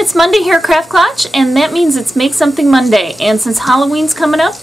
it's Monday here at Craft Klatch, and that means it's Make Something Monday. And since Halloween's coming up,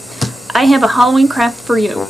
I have a Halloween craft for you.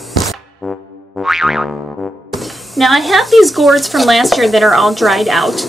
Now I have these gourds from last year that are all dried out,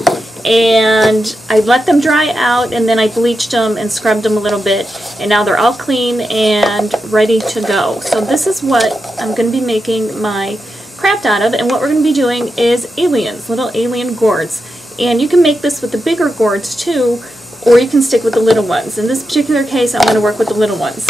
and I let them dry out, and then I bleached them and scrubbed them a little bit, and now they're all clean and ready to go. So this is what I'm going to be making my craft out of, and what we're going to be doing is aliens, little alien gourds. And you can make this with the bigger gourds too, or you can stick with the little ones. In this particular case, I'm going to work with the little ones.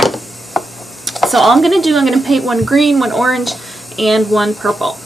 So all I'm going to do, I'm going to paint one green, one orange, and one purple.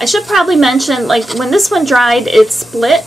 I should probably mention, like, when this one dried, it split,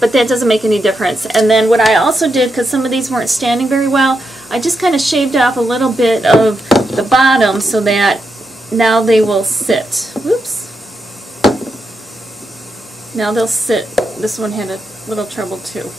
but that doesn't make any difference. And then what I also did, because some of these weren't standing very well, I just kind of shaved off a little bit of the bottom so that now they will sit. Whoops. Now they'll sit. This one had a little trouble too.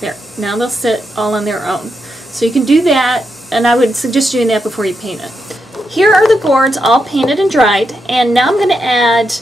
There. Now they'll sit all on their own. So you can do that, and I would suggest doing that before you paint it. Here are the gourds all painted and dried, and now I'm going to add,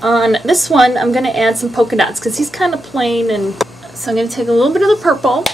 on this one, I'm going to add some polka dots, because he's kind of plain, and so I'm going to take a little bit of the purple,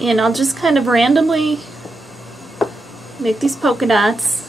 and I'll just kind of randomly make these polka dots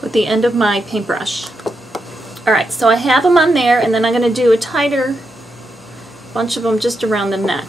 with the end of my paintbrush. Alright, so I have them on there and then I'm going to do a tighter bunch of them just around the neck.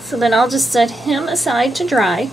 So then I'll just set him aside to dry.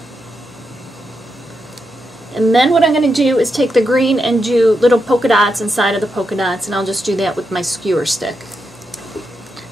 And then what I'm going to do is take the green and do little polka dots inside of the polka dots and I'll just do that with my skewer stick.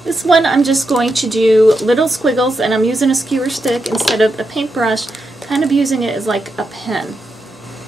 This one I'm just going to do little squiggles and I'm using a skewer stick instead of a paintbrush, kind of using it as like a pen.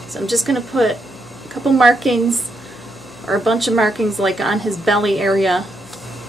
So I'm just going to put a couple markings or a bunch of markings like on his belly area.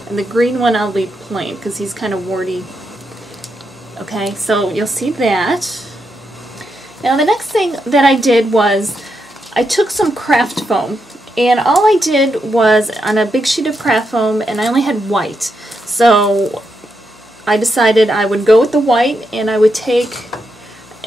And the green one I'll leave plain because he's kind of warty. Okay, so you'll see that. Now the next thing that I did was I took some craft foam and all I did was on a big sheet of craft foam and I only had white. So I decided I would go with the white and I would take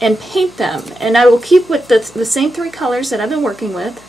and paint them. And I will keep with the, the same three colors that I've been working with.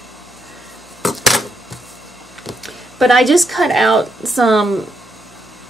But I just cut out some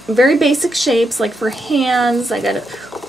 very basic shapes like for hands. I got a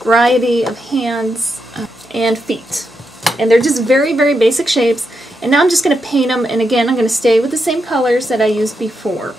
variety of hands and feet. And they're just very, very basic shapes. And now I'm just going to paint them. And again, I'm going to stay with the same colors that I used before.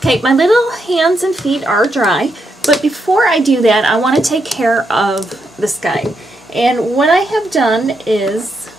Okay, my little hands and feet are dry, but before I do that, I want to take care of this guy. And what I have done is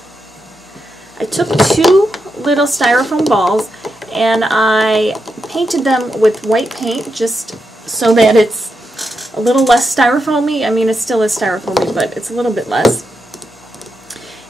I took two little styrofoam balls and I painted them with white paint just so that it's a little less styrofoamy. I mean, it still is styrofoamy, but it's a little bit less.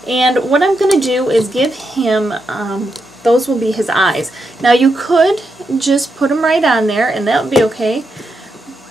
And what I'm going to do is give him um, those will be his eyes. Now you could just put them right on there and that would be okay.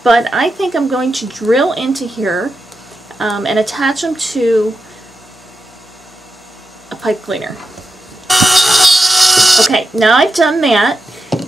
But I think I'm going to drill into here um, and attach them to a pipe cleaner. Okay, now I've done that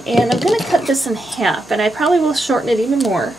and I'm going to cut this in half and I probably will shorten it even more.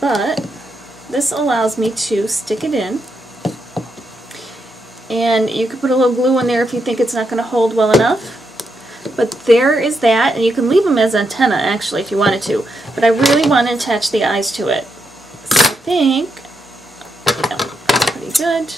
But this allows me to stick it in and you can put a little glue in there if you think it's not going to hold well enough. But there is that, and you can leave them as antenna actually if you wanted to. But I really want to attach the eyes to it. So I think, yeah, pretty good.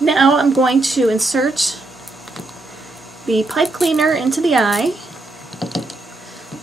Now I'm going to insert the pipe cleaner into the eye.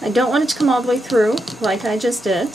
I don't want it to come all the way through like I just did.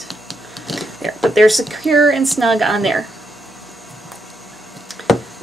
There, but they're secure and snug on there.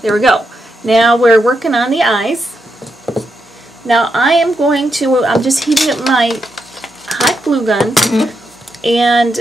There we go. Now we're working on the eyes. Now I am going to, I'm just heating up my hot glue gun mm -hmm. and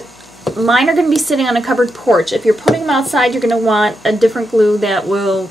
mine are going to be sitting on a covered porch. If you're putting them outside, you're going to want a different glue that will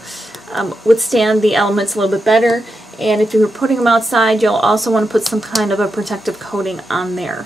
um, withstand the elements a little bit better. And if you're putting them outside, you'll also want to put some kind of a protective coating on there.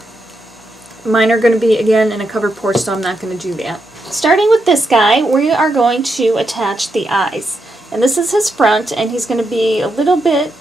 Mine are going to be, again, in a covered porch, so I'm not going to do that. Starting with this guy, we are going to attach the eyes. And this is his front, and he's going to be a little bit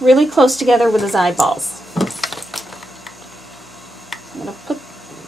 really close together with his eyeballs. I'm going to put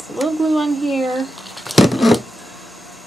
a little glue on here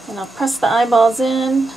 and I'll press the eyeballs in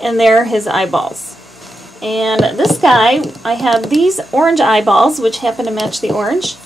and there are his eyeballs. And this guy, I have these orange eyeballs, which happen to match the orange.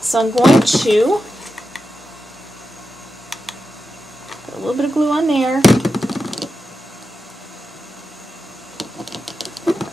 So I'm going to put a little bit of glue on there.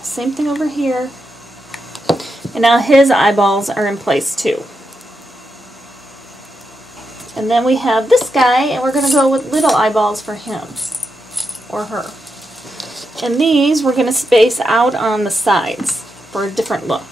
Same thing over here. And now his eyeballs are in place too. And then we have this guy, and we're going to go with little eyeballs for him or her. And these we're going to space out on the sides for a different look.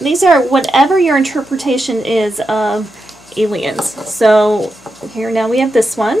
These are whatever your interpretation is of aliens. So here now we have this one.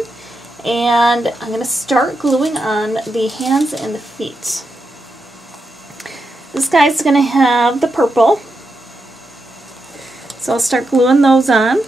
And I'm going to start gluing on the hands and the feet. This guy's going to have the purple. So I'll start gluing those on.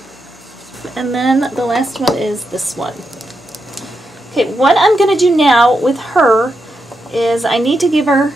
And then the last one is this one. Okay, what I'm going to do now with her is I need to give her,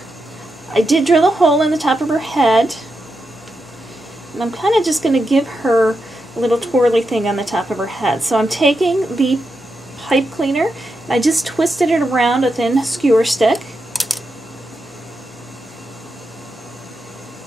I did drill a hole in the top of her head, and I'm kind of just going to give her a little twirly thing on the top of her head. So I'm taking the pipe cleaner, and I just twisted it around a thin skewer stick,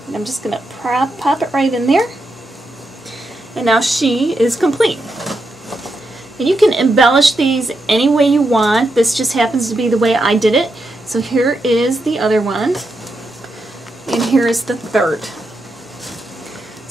and I'm just going to pop it right in there, and now she is complete. And you can embellish these any way you want. This just happens to be the way I did it. So here is the other one, and here is the third.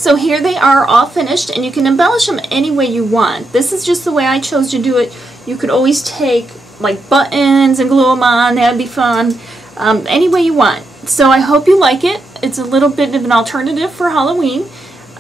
So here they are all finished, and you can embellish them any way you want. This is just the way I chose to do it. You could always take like buttons and glue them on, that'd be fun. Um, any way you want. So I hope you like it. It's a little bit of an alternative for Halloween.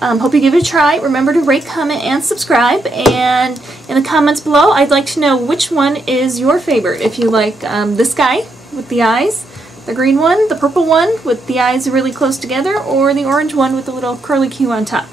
Um, hope you give it a try. Remember to rate, comment, and subscribe. And in the comments below, I'd like to know which one is your favorite. If you like um, this guy, with the eyes, the green one, the purple one with the eyes really close together, or the orange one with the little curly Q on top.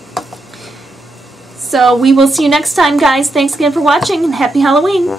So we will see you next time, guys. Thanks again for watching, and happy Halloween!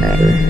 Matter.